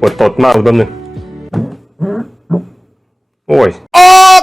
от-от, навдани. Ось.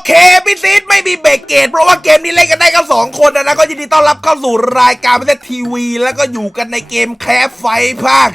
เคพิซีดไม่มีเบรกเกต เพราะว่าเกมนี้เล่นกันได้กันสองคนนะนะก็ยินดีต้อนรับเข้าสู่รายการพิเศษทีวี แล้วก็อยู่กันในเกมแคฟไฟภาค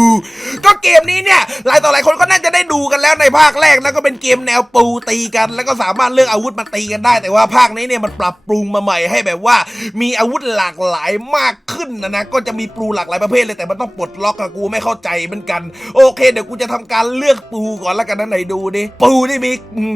2ก็เกมนี้เนี่ยหลายต่อหลายคนก็น่าจะได้ดูกันแล้วในภาคแรกแล้วก็เป็นเกมแนวปูตีกัน แล้วก็สามารถเลือกอาวุธมาตีกันได้ แต่ว่าภาคนี้เนี่ยมันปรับปรุงมาใหม่ให้แบบว่า มีอาวุธหลากหลายมากขึ้นนะนะก็จะมีปูหลากหลายประเภทเลยแต่มันต้องปลดล็อกกับกูไม่เข้าใจเหมือนกัน โอเค เดี๋ยวกูจะทำการเลือกปูก่อนแล้วกันนะไหนดูดิปูนี่มี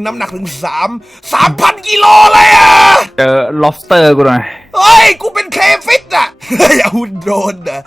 น้ำหนักถึง3สามพันกิโลเลยอะเจอ lobster กูหน่อย เฮ้ย กูเป็นเคฟิตอะ อย่าหุ่นโดนนะ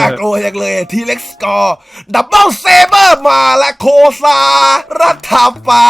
น่ากลัวอย่างเลยทีเล็กสกอร์ดับเบิลเซเบอร์มาและโคซารัฐาปา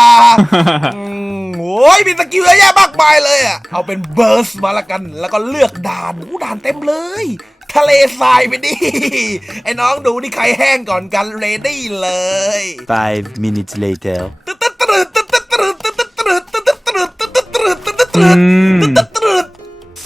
อืมโอ้ยมีสกิลเยอะแยะมากมายเลยอะเอาเป็นเบิร์สมาละกัน แล้วก็เลือกด่านอู้ด่านเต็มเลย ทะเลทรายไปดิ ไอ้น้องดูนี่ใครแห้งก่อนกันเรดี้เลย Five minutes later ตึ๊ดตึ๊ดตึ๊ดตึ๊ด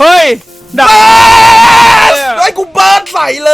เฮ้ยดับไอ้กูเบิร์ดใส่เล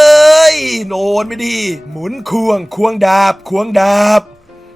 ย โดนไม่ดี หมุนควงควงดาบ ควงดาบ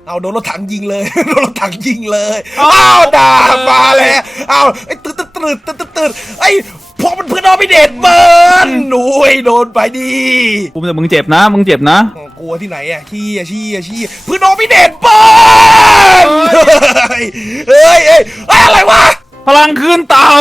เอาโดนรถถังยิงเลย โดนรถถังยิงเลยเอ้าวดาบมาแล้วอ้าไอ้ตืดตืดตืดตืดตึดไอ้พวกมันเพื่อนเอาไปเด็ดเบิร์ดหนุ่ยโดนไปดีกูแต่มึงเจ็บนะ มึงเจ็บนะ กลัวที่ไหนอะขี้อะขี้อะขี้เพื่อนเอาไปเด็ดเบิร์ดเฮ้ยเฮ้ยเฮ้ยอะไรวะ พลังขึ้นเตา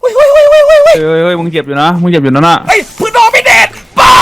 เฮ้ยเฮ้ยเฮ้ยเฮ้ยเฮ้ยเฮ้ยเฮ้ยเฮ้ยมึงเจ็บอยู่นะมึงเจ็บอยู่นั่นน่ะเฮ้ยเพื่อนเอาไปเด็ดเบิ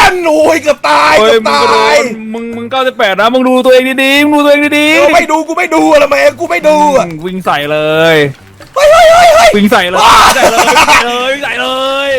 ร์นหนุ่ยเกือบตายเฮ้ยเกือบมึงตากระโดยดมึงมึงเก้าสิบแปดนะมึงดูตัวเองดีๆมึงดูตัวเองดีเออไม่ดูกูไม่ดูอะไรแม่กูไม่ดูอะๆวิ่งใส่เลย เฮ้ยเฮ้ยเฮ้ยเฮ้ย วิ่งใส่เลยว้า วิ่งใส่เลยวิ่งใส่เลยวิ่งใส่เลย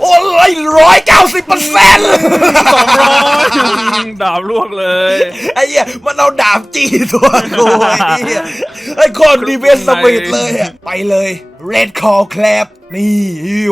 โอ้ยร้อยเก้าสิบเปอร์เซ็นต์สองร้อยดาบลวกเลย ไอ้เหี้ยมันเอาดาบจี้ตัวกูไอ้เหี้ยไอ้โคตรดีเวสสปีดเลยอะไปเลย Red Call Clap นี่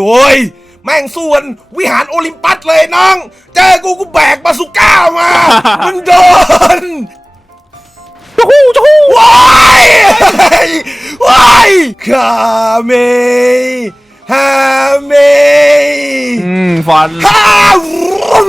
โอ้ยแม่งส่วนวิหารโอลิมปัสเลยน้อง เจอกูกูแบกบาสุก้ามามึงโดนจู้จู้ว้ายว้ายคาเม ฮาเมอืมฟันฮ่าวุ่น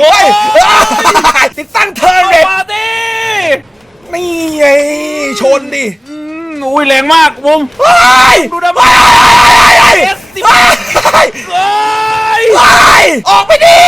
เฮ้ยติดตั้งเทอร์เรตปาร์ตี้นี่ไงชนดิอืมอุ้ยแรงมากวงว้ายดูนะว้ายว้ายว้ายเฮ้ยว้ายออกไปดิ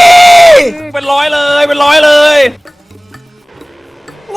อืมเป็นร้อยเลยเป็นร้อยเลย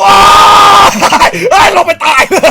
ว้ายเฮ้ยลงไปตายเลย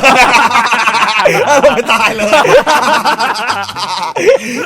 ลงไปตายเลย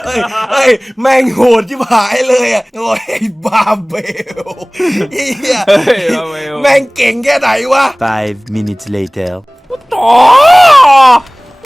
เฮ้ยเฮ้ยแม่งโหดที่หายเลยอะโอ้ยบาเบลเฮียเฮ้ยบาเบล แม่งเก่งแค่ไหนวะ Five minutes later. ต่อ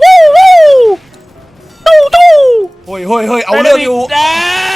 วู้วู้ตู้ตู้เฮ้ยเฮ้ยเฮ้ยเอาเรื่องอยู่แด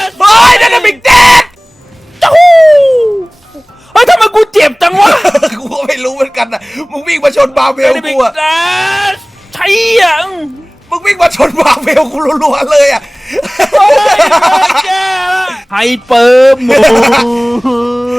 นเฮ้ยนั่นน่ะบิ๊กแดดจู้เฮ้ยทำไมกูเจ็บจังวะกูก็ไม่รู้เหมือนกันนะมึงวิ่งมาชนบาเบลไม่ได้กูบิ๊กอะ แดนใช่อะอื มมึงวิ่งมาชนบาเบลกูรัวๆเลยอะเฮ้ยแย่ละไฮเปอร์มู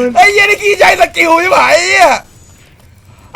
น ไอ้เหี้ยนี่กี่ใจสกิลใช่ไหมไอ้เหี้ย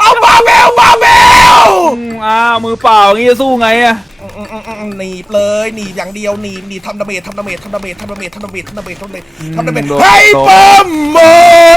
เอาบาเบลบาเบลอืมอ้าวมือเปล่าอย่างงี้จะสู้ไงอะอืมอืมอืมอืมหนีบเลยหนีบอย่างเดียวหนีบหนีบทำดาเมจทำดาเมจทำดาเมจทำดาเมจทำดาเมจทำดาเมจทำดาเมจทำดาเมจให้เปิมหม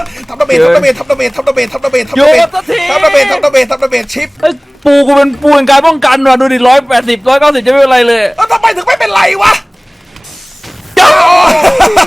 ดทำดาเมจทำดาเมจทำดาเมจทำดาเมจทำดาเมจทำโยดาเมจนสักทีทำดาเมจทำดาเมจทำดาเมจชิปเฮ้ยปูกูเป็นปูเป็นการป้องกันว่ะดูดิร้อยแปดสิบร้อยเก้าสิบจะไม่เป็นไรเลยแล้วทำไมถึงไม่เป็นไรวะจ้า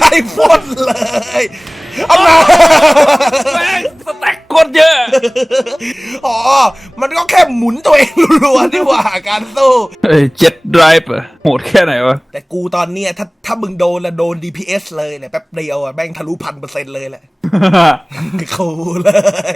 ไอ้พ่นเลย เอามาแม่งสแต็กโคตรเยอะ อ๋อ มันก็แค่หมุนตัวเองรัวๆนี่หว่าการสู้เฮ้ยเจ็ดไดรฟ์อะโหดแค่ไหนวะ แต่กูตอนเนี้ยถ้าถ้ามึงโดนละโดน DPS เลยเนี่ยแป๊บเดียวอะแม่งทะลุพันเปอร์เซ็นต์เลยแหละ คูเลย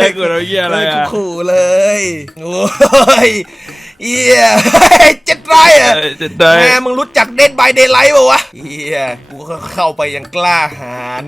เฮ้ยกูเราเยี่ยอะไรเฮ้ยกูอะ คูเลย โอ้ย เอียเจ็ดไรอะเอ้ยเจ็ดไดรแม่ฟ์มึงรู้จักเดดบายเดย์ไลท์ป่าวะเอียกูก็เข้าไปอย่างกล้าหาญ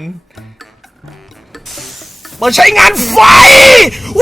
เปิดใช้งานไฟ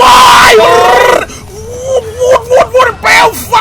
ว้ายวูดวูดวูดวูดเปลวไฟ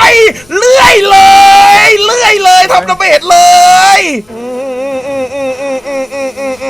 เลื่อยเลย เลื่อยเลยทำระเบิดเลย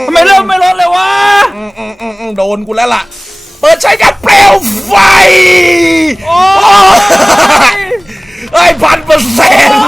ทำไมเริ่มไม่ลดเลยวะอืมอืมอืมอืมโดนกูแล้วล่ะ เปิดใช้การเปลวไฟ โอ้ย เฮ้ยพันเปอร์เซ็นต์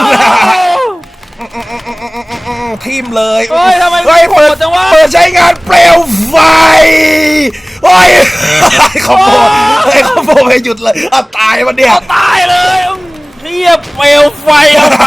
ทิมเลยเฮ้ยทำไมเฮ้ยเปิดจังวะเปิดใช้งานเปลวไฟเฮ้ยคอมโบเฮ้ยคอมโบไม่หยุดเลยอะตายมันเนี่ยตายเลยเทียบเปลวไฟเอาไป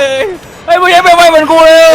เลยไอ้ยไม่ใช่เปลวไฟเหมือนกูเลย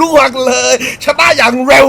ลวกเลยชนะอย่างเร็ว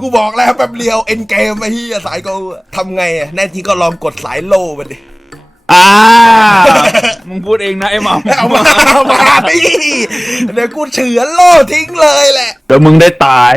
กูบอกแล้วแป๊บเดียวเอ็นเกมไอ้เหี้ยสายกูทำไงอะแน่จริงก็ลองกดสายโล่มันดิ อ่า มึงพูดเองนะไอ้หมาเอามาเอามาดิเดี๋ยวกูเฉือนโล่ทิ้งเลยแหละ เดี๋ยวมึงได้ตาย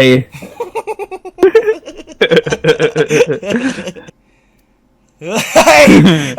เฮ้ย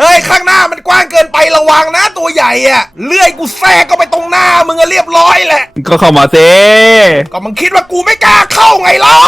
เฮ้ย ข้างหน้ามันกว้างเกินไประวังนะตัวใหญ่อะเลื่อยกูแทรกก็ไปตรงหน้ามึงอะเรียบร้อยแหละ ก็เข้ามาเซก็มึงคิดว่ากูไม่กล้าเข้าไงเล่า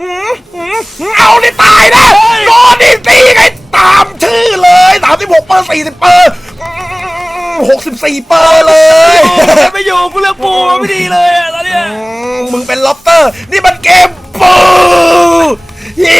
หืมหืมหืมเอาดิตายนะโดนดิตีไงตามชื่อเลยสามสิบหกเปอร์สี่สิบเปอร์หกสิบสี่เปอร์เลยไม่อยู่กูเลือกปูมันไม่ดีเลยอะตอนเนี้ยอืมมึงเป็นล็อบเตอร์ นี่มันเกมปูเฮี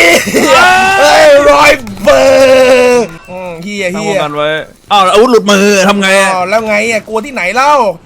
ยเฮ้ยรอยเบอร์อืมเฮียทำเฮียกันไว้อ้าวอาวุธหลุดมือทำไงอะ อ้าวแล้วไงอะกลัวที่ไหนเล่าอืม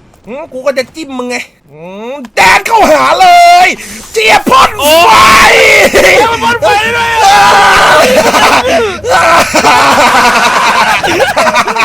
กูก็จะจิ้มมึงไงอืมแดนเข้าหาเลย เจี๊ยบพ่นไฟมันบอลไฟได้ด้วยอะ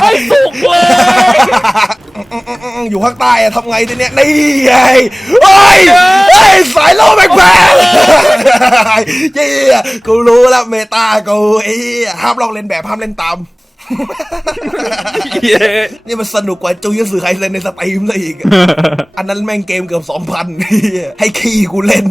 ไอ้สุกเลยอยู่ข้างใต้อะทำไงทีเนี้ยนี่ไงโอ้ยเฮ้ยสายโลแบกแบกเจี๊ยกูรู้แล้วเมตากูไอ้เหี้ยห้ามลองเล่นแบบห้ามเล่นตามเย้ นี่มันสนุกกว่าจูยสื่อไคเซนในสตรีมซะอีก อันนั้นแม่งเกมเกือบสองพันให้ขี้กูเล่น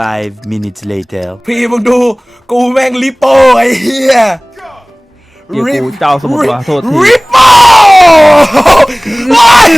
Five minutes later. พี่มึงดู กูแม่งลิปโป้ไอ้เหี้ยเดี๋ยวกูเจ้าสมุทรว่ะโทษทีริปโป้โอ้ย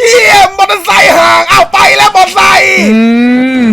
เหี้ยมอเตอร์ไซค์ห่างเอาไปแล้วมอเตอร์ไซค์อืม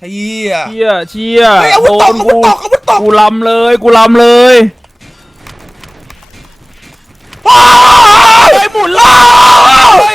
เหี้ยเชี่ยเชี่ยเฮ้ยอาวุธตกอาวุธตกอาวุธตกกูลำเลยกูลำเลยอ้าวไอ้หมุนเลย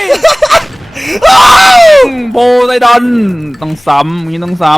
อ้าวโบไซดอนต้องซ้ำอย่างนี้ต้องซ้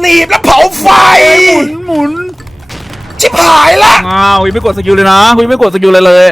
หนีบแล้วเผาไฟำหมุนหมุนชิบหายละอ้าวกูยังไม่กดสกิลเลยนะกูยังไม่กดสกิลเลยเลย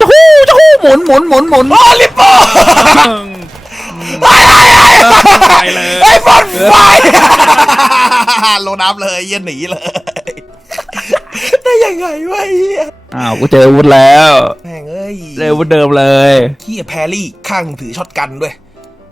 จะฮู้จะฮู้หมุนหมุนหมุนหมุนโอ้ลิปโป้ไอ้ไอ้ไอ้ ไปเลยไอ้บอลไฟโลน้ำเลยเยี่ยหนีเลย ได้ยังไงวะไอ้เหี้ยอ้าวกูเจออาวุธแล้วแม่งเอ้ยเจออาวุธเดิมเลยเฮียแพรรี่ข้างถือช็อตกันด้วย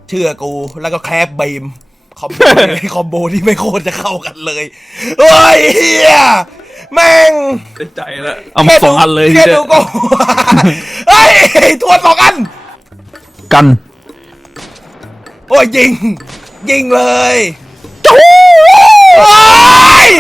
เชื่อกูแล้วก็แคบบีมคอมโบนี่คอมโบที่ไม่โคตรจะเข้ากันเลยเฮ้ยเฮียแม่งได้ใจแล้วเอามาสองอันเลยทีแค่เดียดูวก็ เฮ้ยทวนสองอัน กัน โอ้ยยิง ยิงเลยโอ้ย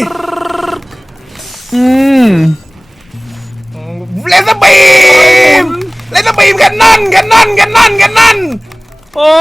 อืมเลเซอร์บีมเลเซอร์บีมแคนนอนแคนนอนแคนนอนแคนนอนโอ้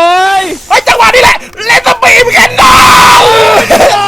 ยไอ้ยจังหวะนี้แหละเลเซอร์บีมแคนนอนโอ้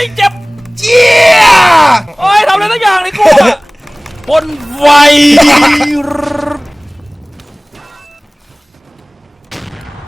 ยเจ็บเจี๊ยโอ้ยทำอะไรสักอย่างนี่กูอะพ่นไฟ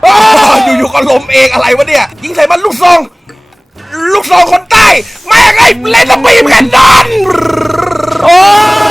อ้าวอยู่ๆก็ล้มเองอะไรวะเนี่ย ยิงใส่มันลูกซอง ลูกซองคนใต้แม่งไอ้เลเซอร์บีมแคนนอนโอ้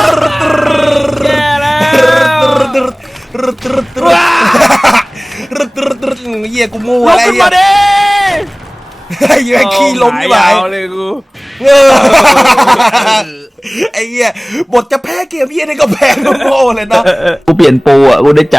ยแย่แล้วว้าเหี้ยกูมูลุอะกไรขึ้นเหี้มายดิไอ้เหี้ยขี้ล้มหาดีกว่ายาวเลยกู เออ ไอ้เหี้ยบทจะแพ้เกมเหี้ยนี่ก็แพ้โง่ๆเลยเนาะกูเปลี่ยนปูอะกูได้ใจ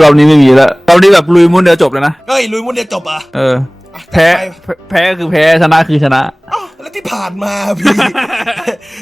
รอบนี้ไม่มีแล้วรอบนี้แบบลุยมุนเดียวจบเลยนะเฮ้ยลุยมุนเดียวจบอะเอออะแพ้จัดไปแพ้คือแพ้ชนะคือชนะอ้าวแล้วที่ผ่านมาพี่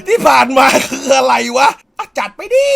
ที่ผ่านมาคืออะไรวะอะจัดไปดิ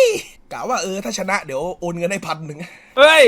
กะว่าเออถ้าชนะเดี๋ยวโอนเงินให้พันหนึ่งเฮ้ย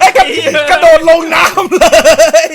ไอ้กระกระโดดลงน้ำเลย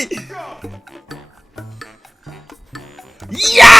ยา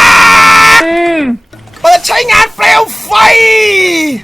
เปิดใช้งานเปลวไฟ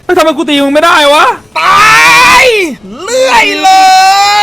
เฮ้ยทำไมกูตีมึงไม่ได้วะ ตายเลื่อยเล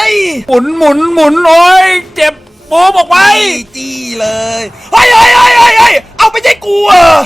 ย หมุนหมุนหมุนโอ้ยเจ็บปูบอกไปจี้จี้เลยเฮ้ยเฮ้ยเฮ้ยเฮ้ยเฮ้ยเอาไปใช่กูเหรอ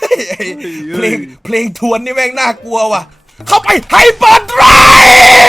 เฮ้ยเพลงเพลงทวนนี่แม่งน่ากลัวว่ะ เข้าไปไฮเปอร์ไดร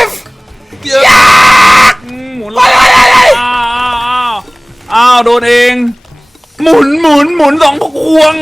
ฟ์ยาอืมหมุนไปไปไอ้าวโดนเอง หมุนหมุนหมุนสองควง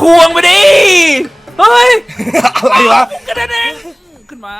ควงไปดิ เฮ้ยอะไรวะกระเด็นเองขึ้นมา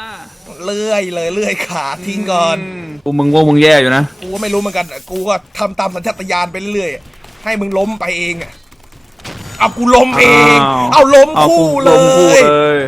เลื่อยเลยเลื่อยขาทิ้งก่อน กูมึงว่ามึงแย่อยู่นะ กูก็ไม่รู้เหมือนกันอะกูก็ทำตามสัญชาตญาณไปเรื่อยๆให้มึงล้มไปเองอะเอากูล้มเองอ้าวเอาล้มเอาคู่กูเลลงคู่ยเลย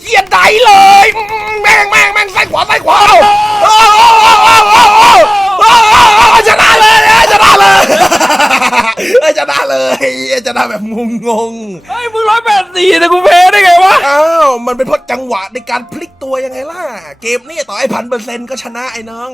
เยียดไดเลยอืมแม่ นะเลยชนะแบบงงงๆเฮ้ยมึงร้อยแปดสี่แต่กูแพ้ได้ไงวะอ้าวมันเป็นเพราะจังหวะในการพลิกตัวยังไงล่ะ เกมนี้ต่อให้พันเปอร์เซ็นต์ก็ชนะไอ้น้อง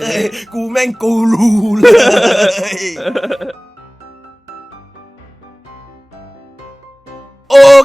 เอ้ยกูแม่งกูรูเลย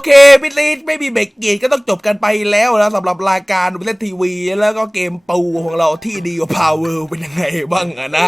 เคพี่ลีดไม่มีเบรกเกตก็ต้องจบกันไปแล้วนะสำหรับรายการวิเลนทีวี แล้วก็เกมปูของเราที่ดีกว่าพาวเวลเป็นยังไงบ้างนะ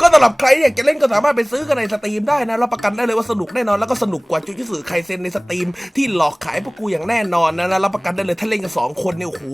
ก็สำหรับใครอยากจะเล่นก็สามารถไปซื้อกันในสตรีมได้นะรับประกันได้เลยว่าสนุกแน่นอนแล้วก็สนุกกว่าจุดที่สื่อใครเซ็นในสตรีมที่หลอกขายพวกกูอย่างแน่นอนนะรับประกันได้เลยถ้าเล่นกันสองคนเนี่ยโอ้โห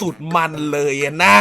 สุดมันเลยนะ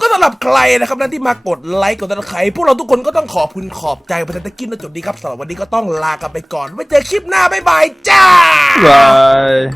ก็สำหรับใครนะครับนะที่มากดไลค์กดติดตามพวกเราทุกคนก็ต้องขอบคุณขอบใจประธานตะกินนะจุดดีครับสำหรับวันนี้ก็ต้องลากันไปก่อนไว้เจอคลิปหน้าบ๊ายบายจ้า Bye.